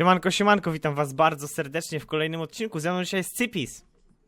Siemanko, siemanko, witam was bardzo serdecznie w kolejnym odcinku. Ze mną dzisiaj jest Cypis.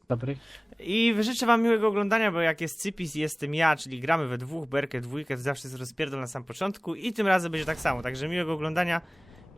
Dobry. I życzę wam miłego oglądania, bo jak jest Cypis i jestem ja, czyli gramy we dwóch, berkę dwójkę, to zawsze jest rozpierdol na sam początku i tym razem będzie tak samo. Także miłego oglądania.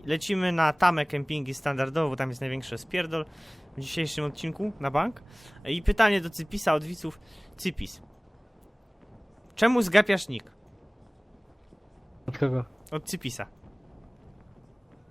Lecimy na tamę kempingi standardowo, bo tam jest największy rozpierdol w dzisiejszym odcinku na bank. I pytanie do Cypisa od widzów. Cypis. Czemu zgapiasz nick? Od kogo? Od Cypisa.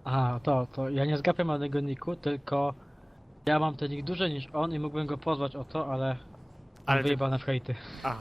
Aha, to, to ja nie zgapiam jednego niku, tylko ja mam ten nick dłużej niż on i mógłbym go pozwać o to, ale, ale Ale ty- wyjebane w hejty. A,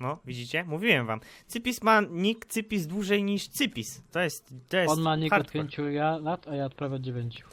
no, widzicie? Mówiłem wam. Cypis ma nick Cypis dłużej niż Cypis. To jest, to jest On ma nick od hardcore. 5 ja- lat, a ja od prawie 9.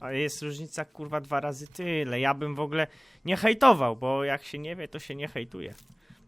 A jest różnica, kurwa, dwa razy tyle. Ja bym w ogóle nie hejtował, bo jak się nie wie, to się nie hejtuje.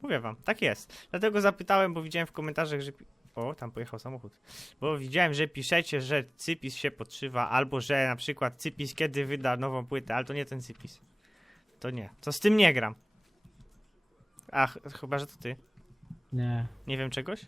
Mówię wam, tak jest. Dlatego zapytałem, bo widziałem w komentarzach, że... pi- O, tam pojechał samochód. Bo widziałem, że piszecie, że Cypis się podszywa, albo że na przykład Cypis kiedy wyda nową płytę, ale to nie ten Cypis. To nie. To z tym nie gram. Ach, chyba, że to ty. Nie. Nie wiem czegoś?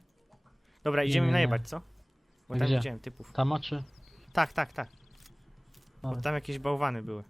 Dobra, idziemy Nie, nie, nie. najebać, co? Bo tam Gdzie? widziałem typów. Tam oczy? Tak, tak, tak. Bo tam jakieś bałwany były.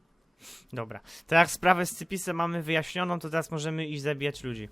Dobra. To jak sprawę z Cypisem mamy wyjaśnioną, to teraz możemy iść zabijać ludzi.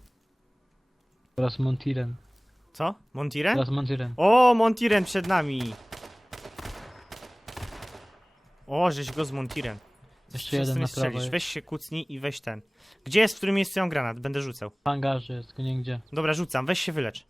Teraz Montiren. Co? Montiren? Teraz Montiren. O, Montiren przed nami! O, żeś go z Montiren. Jeszcze jeden na prawo. strzelisz. jest. Weź się kucnij i weź ten. Gdzie jest, w którym miejscu mam granat? Będę rzucał. W hangarze jest, tylko nie gdzie. Dobra, rzucam. Weź się wylecz.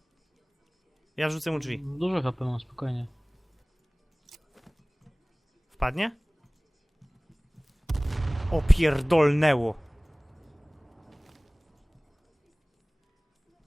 Ja rzucę mu drzwi. Dużo HP mam, spokojnie. Wpadnie? O, pierdolnęło.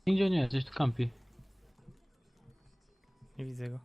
Nigdzie nie, gdzieś tu kampi. Nie widzę go.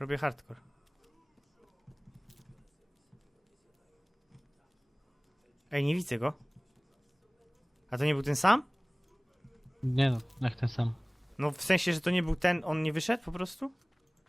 Robię hardcore. Ej, nie widzę go. A to nie był ten sam? Nie no, jak ten sam. No w sensie, że to nie był ten, on nie wyszedł po prostu?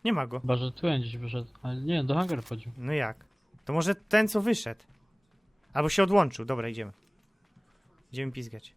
Nie ma go. Chyba, że tu gdzieś wyszedł. Ale nie, do hangaru wchodził. No jak? To może ten, co wyszedł. Albo się odłączył. Dobra, idziemy. Idziemy pizgać.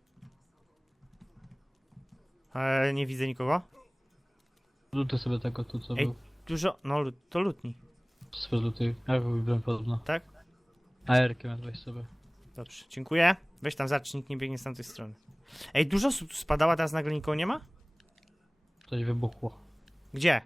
Ale nie widzę nikogo. Luty sobie tego tu, co Ej. był. Dużo. No, lu- to lutni. Sobie luty. Ja wybrałem podobno. Tak? AR-kiem weź sobie. Dobrze, dziękuję. Weź tam zacznij, nikt nie biegnie z tamtej strony. Ej, dużo osób tu spadała, teraz nagle nikogo nie ma? Coś wybuchło. Gdzie?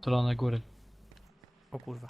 Stronę góry. O kurwa.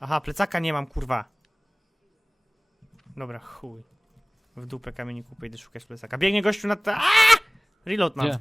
Aha, plecaka nie mam, kurwa. Dobra, chuj. W dupę kamieni kupię, idę szukać plecaka. Biegnie gościu na ta... Aaaa! Reload mam. Gdzie?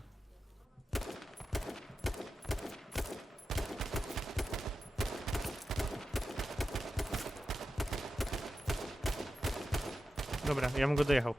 Dobra, ja bym go dojechał.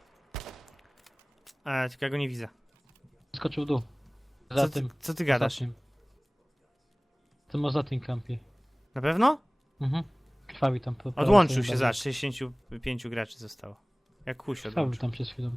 E, tylko ja go nie widzę. Skoczył w dół. Za Co ty, tym. co ty gadasz? ostatnim. To ma za tym kampi. Na pewno? Mhm. Krwawi tam. Po, po Odłączył się za bardziej. 65 graczy zostało. Jak Krwawi odłączył. tam przez chwilę.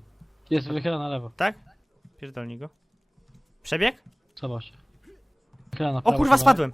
Jest wychyla na lewo. Tak? Pierdolnij go. Przebieg? Zobacz. Wychyla na O prawo. kurwa, spadłem!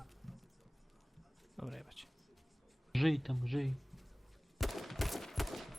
Dobra, jebać. Żyj tam, żyj.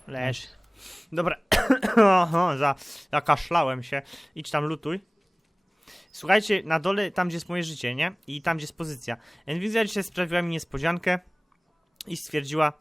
Leż. Dobra. Oho, za, zakaszlałem się. Idź tam, lutuj. Słuchajcie, na dole, tam gdzie jest moje życie, nie? I tam gdzie jest pozycja. Nvidia dzisiaj sprawiła mi niespodziankę i stwierdziła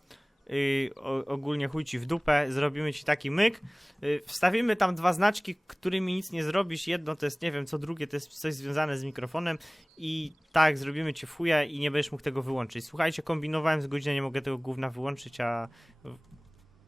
yy, ogólnie chuj ci w dupę, zrobimy ci taki myk. Yy, wstawimy tam dwa znaczki, którymi nic nie zrobisz. Jedno to jest nie wiem co, drugie to jest coś związane z mikrofonem i tak, zrobimy cię w chuja i nie będziesz mógł tego wyłączyć. Słuchajcie, kombinowałem z godzinę, nie mogę tego gówna wyłączyć, a...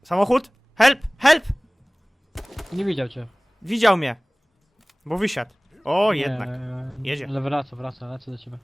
Samochód? Help! Help! Nie widział cię. Widział mnie. Bo wysiadł. O, Nie, jednak. Jedzie. Ale wraca, wraca, lecę do ciebie.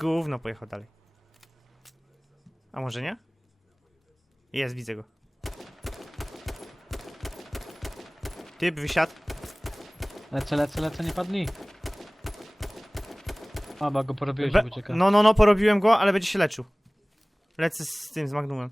Gówno pojechał dalej. A może nie? Jest, widzę go. Typ wysiadł. Lecę, lecę, lecę, nie padnij. A, bo go porobiłeś, Be- żeby ucieka. no, no, no, porobiłem go, ale będzie się leczył. Lecę z tym, z Magnumem.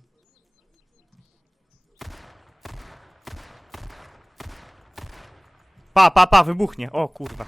Pa, pa, pa, wybuchnie. O, kurwa.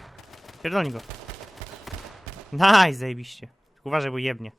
Pierdolnij go. Nice, zajebiście. Uważaj, bo jebnie.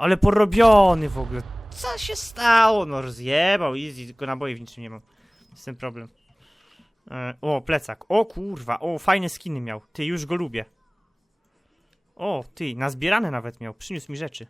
Ale porobiony w ogóle. Co się stało? No rozjebał, easy, tylko naboi w niczym nie mam. Z tym problem. E, o, plecak. O kurwa, o, fajne skiny miał. Ty, już go lubię. O, ty, nazbierane nawet miał. Przyniósł mi rzeczy.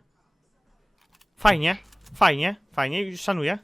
Fajnie, fajnie, fajnie. Szanuję.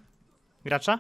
Gracza.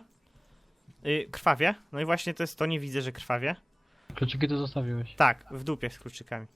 Y, krwawie. No i właśnie to jest to, nie widzę, że krwawie. Kluczyki tu zostawiłeś. Tak, w dupie z kluczykami.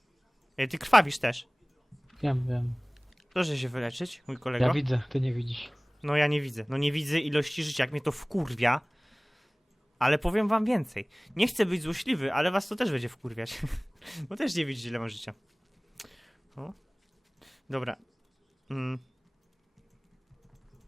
Y, ty krwawisz też. Wiem, wiem. Proszę się wyleczyć, mój kolego. Ja widzę, ty nie widzisz. No ja nie widzę. No nie widzę ilości życia, jak mnie to wkurwia. Ale powiem wam więcej. Nie chcę być złośliwy, ale was to też będzie wkurwiać. Bo też nie widzicie ile mam życia. O. Dobra. Mm.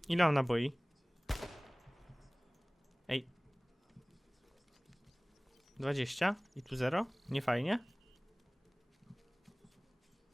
Ile mam naboi? Ej. 20 i tu 0? Nie fajnie.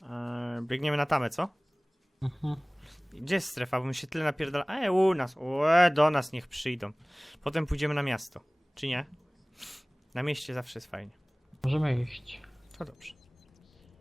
Eee, biegniemy na tamę, co? Mhm. Gdzie jest strefa? Bo my się tyle napierdala. E, u nas. Ue, do nas niech przyjdą. Potem pójdziemy na miasto. Czy nie? Na mieście zawsze jest fajnie. Możemy iść. To dobrze.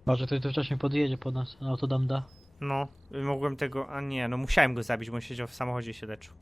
Może ktoś tu wcześniej podjedzie po nas, autodam da. No, mogłem tego. A nie, no musiałem go zabić, bo on siedział w samochodzie i się leczył.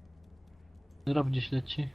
Rob gdzieś leci.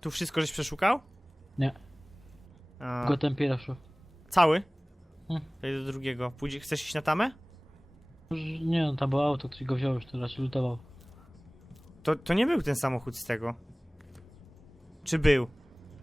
Tu wszystko żeś przeszukał? Nie. A, Go ten pierwszy. cały? Hmm. To do drugiego. Pójdzie, chcesz iść na tamę? Nie no, tam było auto, ktoś go wziął już, to raczej lutował. To, to nie był ten samochód z tego. Czy był?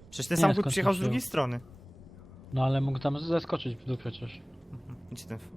Przecież ten Nie, samochód skąd przyjechał z drugiej strony. No ale mógł tam zaskoczyć w dół przecież. Mhm. Gdzie ten. f-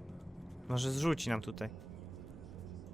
Może zrzuci nam tutaj.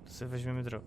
To sobie weźmiemy drogę.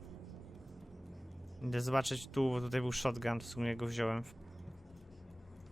Idę zobaczyć tu, bo tutaj był shotgun, w sumie go wziąłem.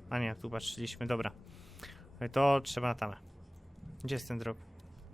A nie, tu patrzyliśmy, dobra. To trzeba na tamę. Gdzie jest ten drog?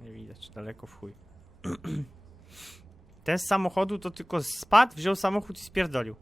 Nie widać, daleko w chuj. ten z samochodu to tylko spadł, wziął samochód i spierdolił.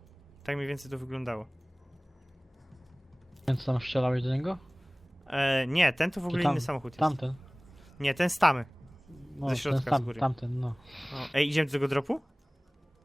Tak mniej więcej to wyglądało. Więc tam strzelałeś do niego? E, nie, ten to w ogóle tam- inny samochód jest. Tamten. Nie, ten z tamy. No, Ze środka, ten, z góry. tamten, no. No. Ej, idziemy do tego dropu?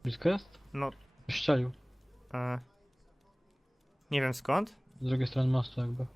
Blisko jest? No. Strzelił. E, nie wiem skąd. Z drugiej strony mostu jakby.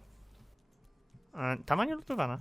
E, tama nie lutowana.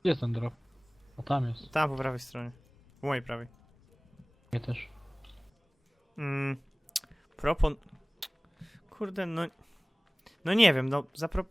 Gdzie jest ten drop? A tam jest. Tam po prawej stronie. Po mojej prawej. Nie też. Mm, propon... Kurde, no... No nie wiem, no.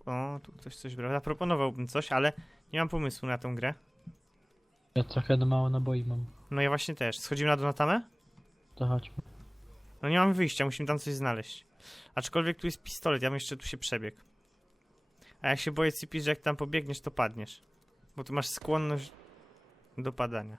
O, tu ktoś coś brał. Zaproponowałbym coś, ale nie mam pomysłu na tę grę. Ja trochę mało naboi mam. No ja właśnie też. Schodzimy na dół na tamę? To chodźmy. No nie mamy wyjścia, musimy tam coś znaleźć. Aczkolwiek tu jest pistolet, ja bym jeszcze tu się przebiegł. A ja się boję, Cipi, że jak tam pobiegniesz, to padniesz. Bo ty masz skłonność do padania.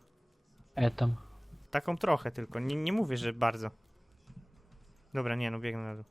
E tam. Taką trochę tylko, nie, nie mówię, że bardzo. Dobra, nie no, biegnę na dół.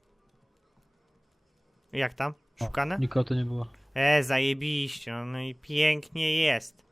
Jak tam? O, Szukane? Nikogo tu nie było. E, zajebiście, no, no i pięknie jest.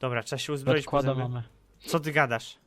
Dobra, trzeba się uzbroić poza- mamy. Co ty gadasz?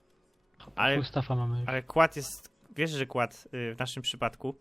Ale- mamy już. Ale kład jest, wiesz, że kład y, w naszym przypadku,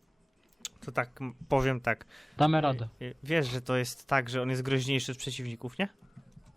to tak m, powiem tak, Damy radę. y, wiesz, że to jest tak, że on jest groźniejszy od przeciwników, nie?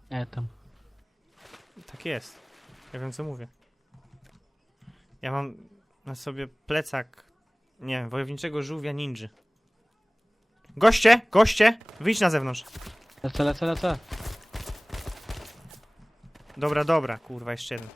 E tam. Tak jest. Ja wiem, co mówię. Ja mam na sobie plecak, nie wojowniczego żółwia ninja. Goście, goście, wyjdź na zewnątrz. Lecę, lecę, lecę. Dobra, dobra, kurwa, jeszcze jeden.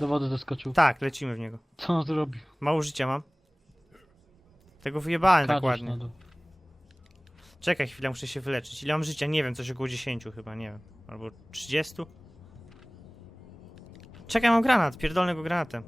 Do wody doskoczył. Tak, lecimy w niego. Co on zrobił? Mało życia mam. Tego wyjebałem tak Kradłeś ładnie. na dół. Czekaj chwilę, muszę się wyleczyć. Ile mam życia? Nie wiem, coś około 10 chyba, nie wiem. Albo 30? Czekaj, mam granat, pierdolny go granatem.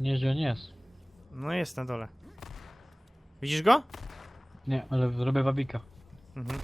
Nie, że nie jest. No jest na dole. Widzisz go? Nie, ale robię wabika. Mhm.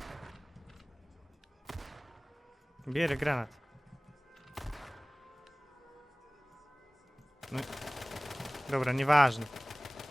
Bierę granat. No. Dobra, nieważne.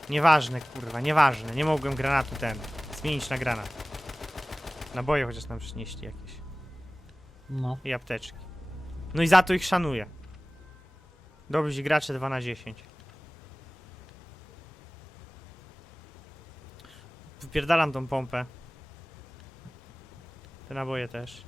Nieważne, kurwa, nieważne. Nie mogłem granatu ten zmienić na granat. Naboje chociaż nam przynieśli jakieś. No. I apteczki. No i za to ich szanuję. Dobrzy gracze 2 na 10. Wypierdalam tą pompę. Te naboje też.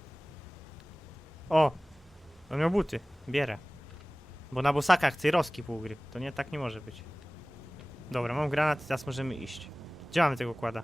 O! On miał buty. Bierę. Bo na bosakach cyroski pół gry. To nie, tak nie może być. Dobra, mam granat, teraz możemy iść. Gdzie mamy tego kłada?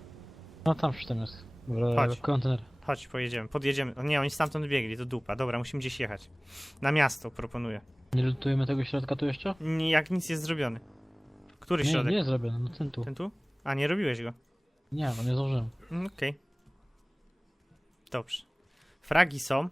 No tam już tam jest. Chodź. kontener. Chodź, pojedziemy. Podjedziemy. O nie, oni stamtąd biegli, to dupa. Dobra, musimy gdzieś jechać. Na miasto proponuję. Nie lutujemy tego środka tu jeszcze? Nie, jak nic jest zrobiony. Który Nie, środek? nie jest zrobione, no ten tu. Ten tu? A, nie robiłeś go. Nie, bo nie zdążyłem. Mm, Okej. Dobrze. Fragi są.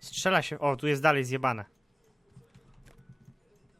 Strzela się. O, tu jest dalej zjebane.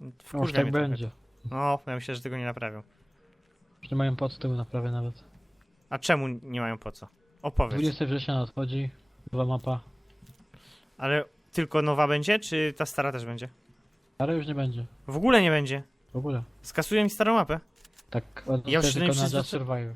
Może Wkurwia tak mnie trochę. będzie. No, ja myślę, że tego nie naprawią. Już nie mają po co tego naprawy nawet. A czemu nie mają po co? Opowiedz. 20 września nadchodzi, nowa mapa. Ale tylko nowa będzie, czy ta stara też będzie? Ale już nie będzie. W ogóle nie będzie. W ogóle. Skasują mi starą mapę. Tak, Ja ja już tylko na Just Survivor.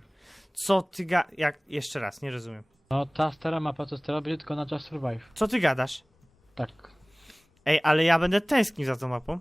Co ty ga... Jak... Jeszcze raz, nie rozumiem. No ta stara mapa to stara będzie tylko na Just Survive. Co ty gadasz? Tak. Ej, ale ja będę tęsknił za tą mapą.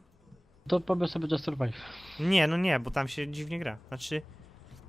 To pobierz sobie Just Survive. Nie, no nie, bo tam się dziwnie gra. Znaczy...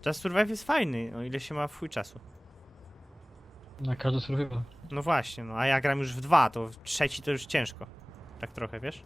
Just Survive jest fajny, o ile się ma w chuj czasu. Na każdy survival. No właśnie, no a ja gram już w dwa, to w trzeci to już ciężko. Tak trochę, wiesz?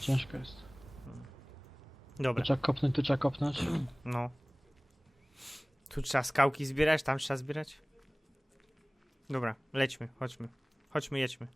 Ciężko jest. Tu Dobra, trzeba kopnąć, tu trzeba kopnąć. no. Tu trzeba skałki zbierać, tam trzeba zbierać. Dobra, lećmy, chodźmy. Chodźmy, jedźmy.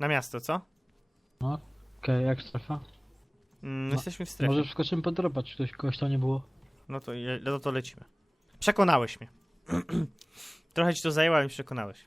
Na miasto, co? Okej, jak strefa? Mm, No, jesteśmy w strefie. Może wskoczymy podrobić, czy ktoś kogoś tam nie było. No to, no to lecimy. Przekonałeś mnie. Trochę ci to zajęło, ale mnie przekonałeś.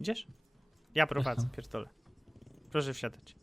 Idziesz? Ja prowadzę, Jestem. pierdolę. Proszę wsiadać.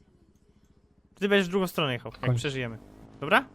Ty będziesz w drugą stronę jechał, jak końcu. przeżyjemy. Dobra?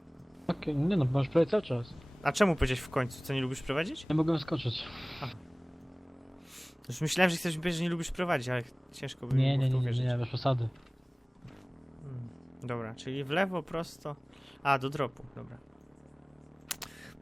Okej, nie no, masz prawie cały czas. A czemu powiedziałeś w końcu? Co, nie lubisz prowadzić? Nie mogłem skoczyć. Już myślałem, że chcesz mi powiedzieć, że nie lubisz prowadzić, ale ciężko by mi Nie, było nie, w to nie, nie, uwierzyć. nie, bez przesady. Mm, Dobra, czyli w lewo, prosto. A, do dropu, dobra.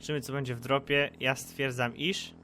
Zobaczymy, co będzie w dropie. Ja stwierdzam, iż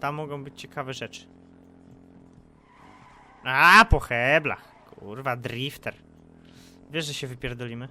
tam mogą być ciekawe rzeczy. A, po heblach. Kurwa, drifter. Wiesz, że się wypierdolimy?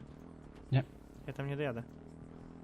Nie. Ja tam nie dojadę.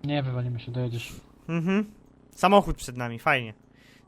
Nie, wywalimy się, dojedziesz. Mhm. Samochód przed nami, fajnie.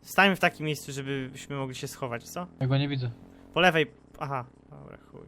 Stańmy w takim miejscu, żebyśmy mogli się schować, co? Ja go nie widzę. Po lewej. Aha, dobra, chuj.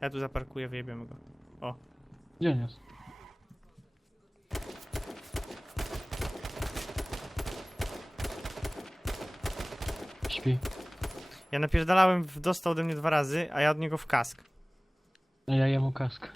Ja tu zaparkuję, wyjebiemy go. Gdzie on jest? Ja napierdalałem, w- dostał ode mnie dwa razy, a ja od niego w kask. A ja jemu kask.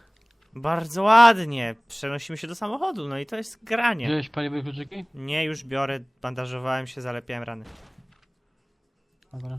Bardzo ładnie. Przenosimy się do samochodu, no i to jest granie. Wziąłeś paliwe kluczyki? Nie, już biorę, bandażowałem się, zalepiałem rany. Dobra.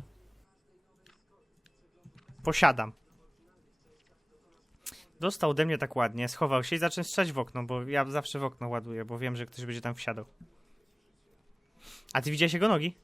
Posiadam. Dostał ode mnie tak ładnie, schował się i zaczął strzelać w okno, bo ja zawsze w okno ładuję, bo wiem, że ktoś będzie tam wsiadał. A ty widziałeś jego nogi?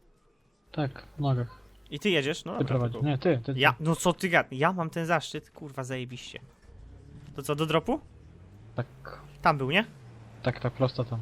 Tak, w nogach. I ty jedziesz? No Ty dobra, prowadzisz. to- Nie, ty, ty. ty. Ja, no co ty gad... Ja mam ten zaszczyt, kurwa, zajebiście. To co, do dropu? Tak. Tam był, nie? Tak, tak, prosto tam.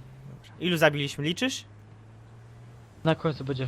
Ilu zabiliśmy, liczysz? Na końcu będzie.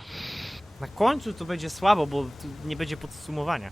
Na końcu to będzie słabo, bo tu nie będzie podsumowania.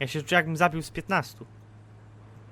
Ja się czuję jakbym zabił z 15.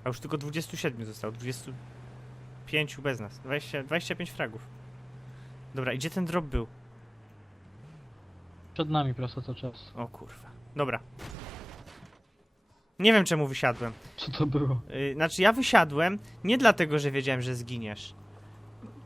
A już tylko 27 zostało. 25 bez nas. 20, 25 fragów. Dobra, i gdzie ten drop był? Przed nami prosto cały czas. O kurwa. Dobra. Nie wiem czemu wysiadłem. Co to było? Yy, znaczy ja wysiadłem nie dlatego, że wiedziałem, że zginiesz.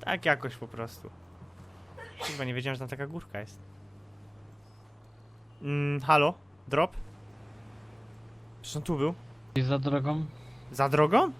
Tak jakoś po prostu. Chyba nie wiedziałem, że tam taka górka jest. Mm, halo? Drop? Przecież on tu był. Jest za drogą? Za drogą?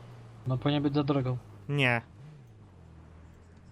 No powinien być za drogą. Nie.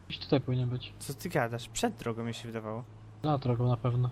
Gdzieś tutaj powinien być. Co ty gadasz? Przed drogą mi się wydawało. Za drogą na pewno.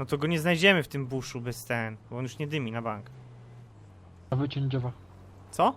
No to go nie znajdziemy w tym buszu bez ten, bo on już nie dymi na bank. A wyciąć drzewa. Co?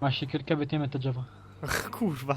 Ma siekierkę, wytniemy te drzewa. Ach, kurwa.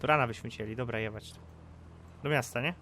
To rana byśmy cieli, dobra jebać. tu. Do miasta, nie?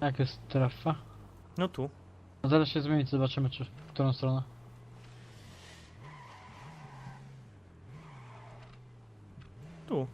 Jak jest strefa? No tu. No zaraz się zmienić, zobaczymy czy w którą stronę. Tu.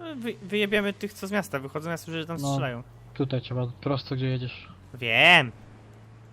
No, Wy, wyjebiemy tych, co z miasta wychodzą, ja słyszę, że tam No. strzelają. Tutaj trzeba prosto gdzie jedziesz. Wiem.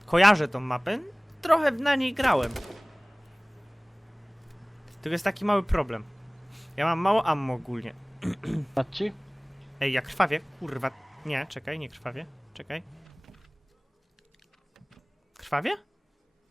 Kojarzę tą mapę. Trochę na niej grałem. Tylko jest taki mały problem. Ja mam mało ammo ogólnie. Ci? Ej, ja krwawię. Kurwa. Nie, czekaj, nie krwawię. Czekaj. Krwawię?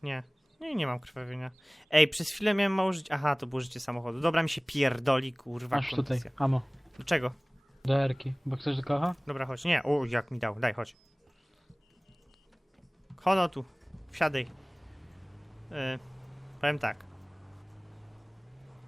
Nie. Nie, nie mam krwawienia. Ej, przez chwilę miałem mało życia. Aha, to było życie samochodu. Dobra, mi się pierdoli, kurwa. Masz tutaj, kondycja. amo. Do czego? Do erki. Bo chcesz do kocha? Dobra, chodź. Nie, o, jak mi dał. Daj, chodź. Chodo tu. Wsiadaj. Yy, powiem tak.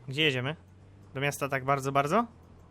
Gdzie jedziemy? Do miasta tak bardzo, bardzo?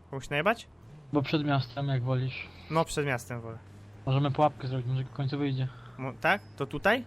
Komuś najebać? Bo przed miastem, jak wolisz. No, przed miastem wolę. Możemy pułapkę zrobić, może w końcu wyjdzie. Mo tak? To tutaj?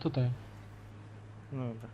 Tutaj. No dobra.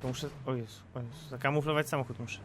To muszę... O Jezu, o Jezu. Zakamuflować samochód muszę.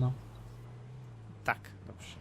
No. Tak, dobrze.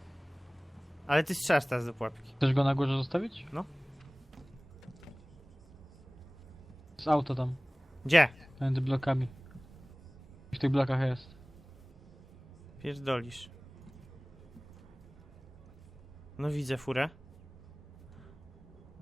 Ale ty strzelasz teraz do pułapki. Chcesz go na górze zostawić? No. Z auto tam, Gdzie? między blokami. W tych blokach jest. Pierdolisz. No widzę furę.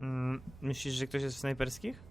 Mm, myślisz, że ktoś jest w snajperskich?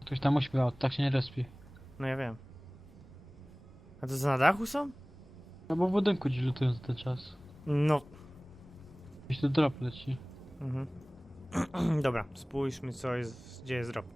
Ktoś tam uśpiał, tak się nie respi. No ja wiem. A to co na dachu są? No bo w budynku gdzieś lutują za ten czas. No. Gdzieś tu drop leci. Mhm. Dobra, spójrzmy co jest, gdzie jest drop.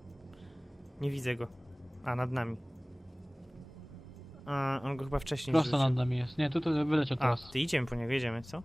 Nie widzę go. A, nad nami. A, on go chyba wcześniej Prosto nad nami jest. Nie, tutaj wyleciał A, teraz. ty idziemy po niego, jedziemy, co?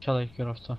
Siadaj kierowca.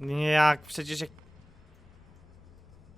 Nie, jak, przecież jak...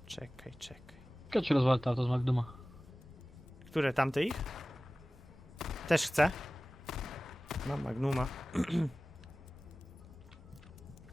Czekaj, czekaj. Kiedy ci rozwal to auto z Magduma? Które, tamte ich? Też chcę. Mam Magnuma.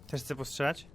Też chcę postrzelać?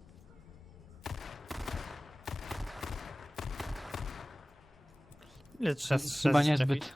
Ile trzeba strzelać? Chyba niezbyt.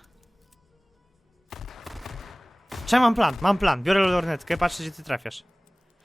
Czemu mam plan? Mam plan. Biorę lornetkę, patrzę gdzie ty trafiasz.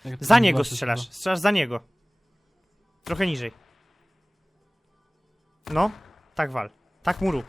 Jak Za niego zobaczysz strzelasz. chyba. Strzelasz za niego. Trochę niżej. No, tak wal. Tak mu rób.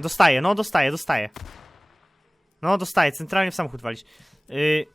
Dostaje, no dostaje, dostaje. No, dostaje, centralnie w samochód walić. Yy...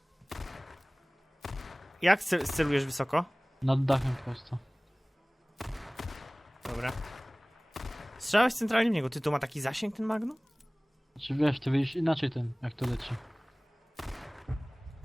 Jak cel celujesz wysoko? Nad dachem prosto. Dobra. Strzelałeś centralnie w niego. Ty, to ma taki zasięg ten Magnum? Czy wiesz, ty widzisz inaczej ten, jak to leci.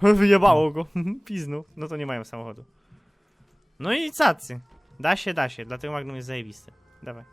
Wyjebało go. Piznu. No to nie mają samochodu. No i cacy. Da się, da się. Dlatego Magnum jest zajebisty. Dawaj.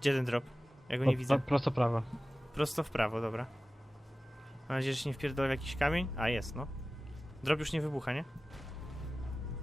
Gdzie ten drop? Ja go nie widzę. pro- Prosto prawo. Prosto w prawo, dobra. Mam nadzieję, że się nie wpierdolę w jakiś kamień. A, jest, no. Drop już nie wybucha, nie?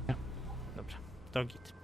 Nie. Dobra, to git.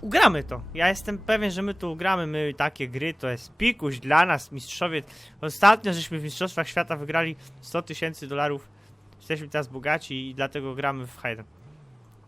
Ugramy to. Ja jestem pewien, że my tu ugramy. My takie gry to jest pikuś dla nas, mistrzowie. Ostatnio żeśmy w Mistrzostwach Świata wygrali 100 tysięcy dolarów. Jesteśmy teraz bogaci i dlatego gramy w Hayden.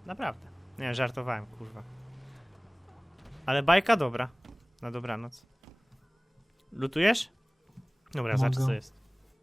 Naprawdę. Nie, żartowałem, kurwa. Ale bajka dobra. Na dobranoc. Lutujesz? Dobra, zobacz co jest.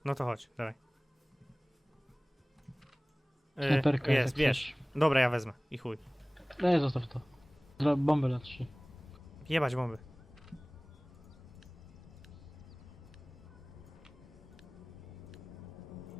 No to chodź, dawaj. Yy, Snajperka jest, jak bierz. Dobra, ja wezmę. I chuj. Daj, zostaw to. Bombę na trzy. Jebać bomby.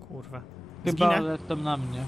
Kurwa. Chyba Zginę? lecą na mnie.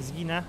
Zginę.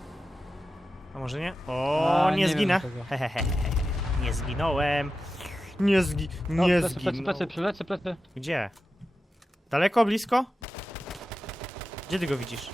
A może nie? O, A, nie, nie wiem zginę. tego. Hehehe. Nie zginąłem. Nie zgi... No, Nie plecy, plecy, zginąłem. plecy. Gdzie? Daleko, blisko? Gdzie ty go widzisz?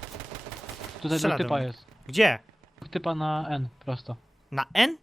Tutaj Strzela do do typa mnie. jest. Gdzie? Typa na N, prosto. Na N?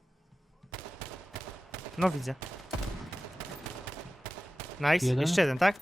No widzę. Nice. Jeden. Jeszcze jeden, tak?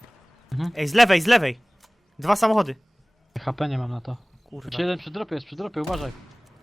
Mhm. Ej, z lewej, z lewej. Dwa samochody. HP nie mam na to. Kurwa. Czy jeden przy dropie jest, przy dropie, uważaj.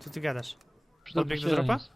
Co ty gadasz? Przy Podbiegł do jeszcze jeden dropa? jest.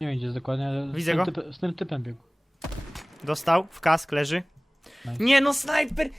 Nie wiem gdzie jest dokładnie, ale Widzę z, go. tym typem, z tym typem biegł. Dostał, w kask leży. Nice. Nie no, snajper!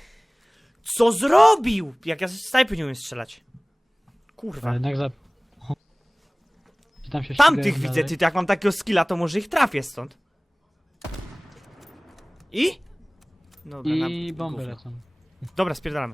Co zrobił? Jak ja z snajpy nie umiem strzelać. A Kurwa. jednak za... Czy tam się Tamtych ścigają widzę, dalej? ty, jak mam takiego skilla, to może ich trafię stąd. I? Dobra, I na- bomby gówno. lecą. Dobra, spierdalamy.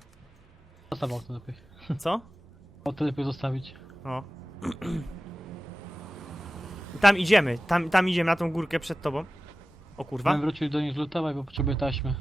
Zostaw auto lepiej. Co? Auto lepiej zostawić. O. Tam idziemy, tam, tam idziemy na tą górkę przed tobą. O kurwa. Bym wrócił do nich zlutować, bo potrzebuję taśmy.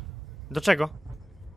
Do czego?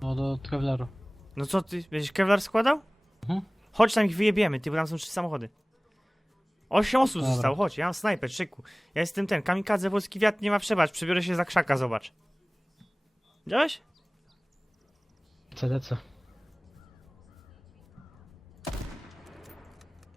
No do Kevlaru. No co ty, będziesz Kevlar składał? Mhm. Chodź tam ich wyjebiemy, ty, bo tam są trzy samochody. Osiem osób Dobra. zostało, chodź, ja mam snajper, szyku. Ja jestem ten, kamikadze, polski wiatr, nie ma przebacz, przebiorę się za krzaka, zobacz. Widziałeś? CDC.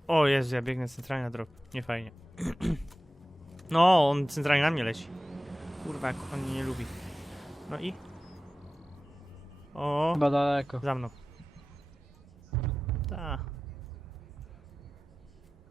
O Jezu, ja biegnę centralnie na drop, nie fajnie. No, on centralnie na mnie leci. Kurwa, jak on mnie nie lubi. No i? O, Chyba daleko. za mną.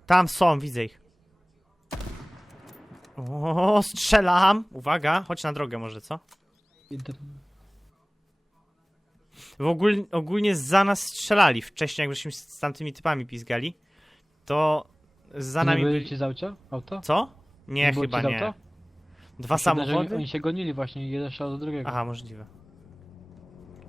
Tam są, widzę ich. O, strzelam! Uwaga, chodź na drogę może, co? Idę. W ogóle, ogólnie za nas strzelali wcześniej, jak żeśmy z tamtymi typami pizgali. To za nie nami byli byli... ci z auta? Auto? Co? Nie, było chyba ci z nie. auta? Dwa Myślę, że samochody? oni się gonili właśnie, jeden szał do drugiego. Aha, możliwe.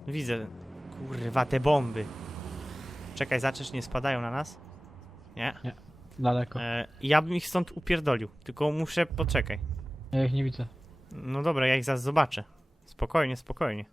Widzę. Kurwa, te bomby. Czekaj, zaczesz nie spadają na nas? Nie. Daleko. E, ja bym ich stąd upierdolił, tylko muszę poczekaj. Ja ich nie widzę. No dobra, ja ich zaraz zobaczę. Spokojnie, spokojnie.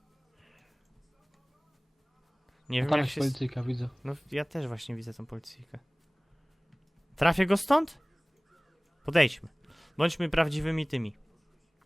Nie A wiem tam jak jest się... policyjka, widzę. No ja też właśnie widzę tą policyjkę. Trafię go stąd? Podejdźmy. Bądźmy prawdziwymi tymi.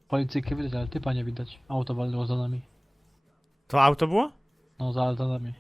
Policyjkę widać, ale typa nie widać. Auto walnęło za nami. To auto było? No, za, za nami.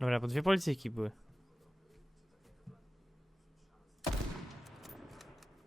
Dobra, bo dwie policyjki były.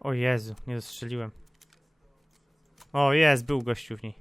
O Jezu, nie dostrzeliłem. O, jest, był gościu w niej.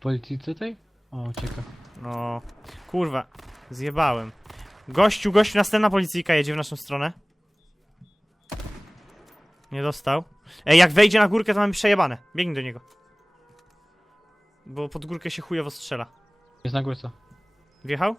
Policyjce tej? O, ucieka. No, kurwa, zjebałem. Gościu, gościu, następna policyjka jedzie w naszą stronę. Nie dostał. Ej, jak wejdzie na górkę, to mamy przejebane. Biegnij do niego. Bo pod górkę się chujowo strzela. Jest na górce. Wjechał?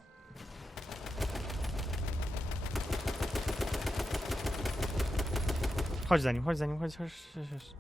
Chodź za nim, chodź za nim, chodź, chodź, chodź. chodź.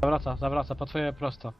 Zawraca, zawraca, po twoje prosto.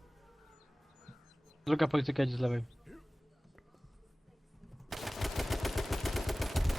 Druga policyjka jedzie z lewej.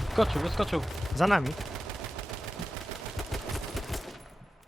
Wyskoczył, wyskoczył. Za nami.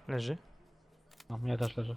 Leży. No, mnie też leży.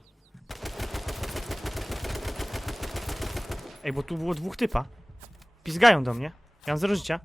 Ej, bo tu było dwóch typa. Pizgają do mnie. Ja mam zero życia.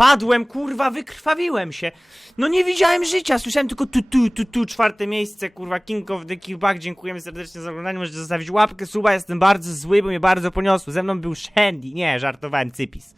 Padłem, kurwa, wykrwawiłem się. No nie widziałem życia, słyszałem tylko tu, tu, tu, tu, czwarte miejsce, kurwa, King of the Kickback. Dziękujemy serdecznie za oglądanie. Możecie zostawić łapkę, suba, jestem bardzo zły, bo mnie bardzo poniosło. Ze mną był Shandy. Nie, żartowałem, Cypis.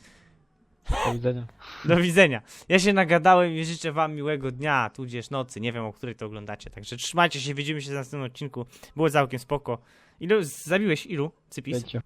Do widzenia. Do widzenia. Ja się nagadałem i życzę wam miłego dnia, tudzież nocy. Nie wiem, o której to oglądacie. Także trzymajcie się, widzimy się w następnym odcinku. Było całkiem spoko. Ilu, zabiłeś ilu, Cypis? Pięciu.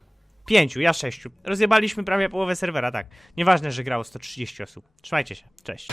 Pięciu, ja sześciu. Rozjebaliśmy prawie połowę serwera, tak. Nieważne, że grało 130 osób. Trzymajcie się, cześć.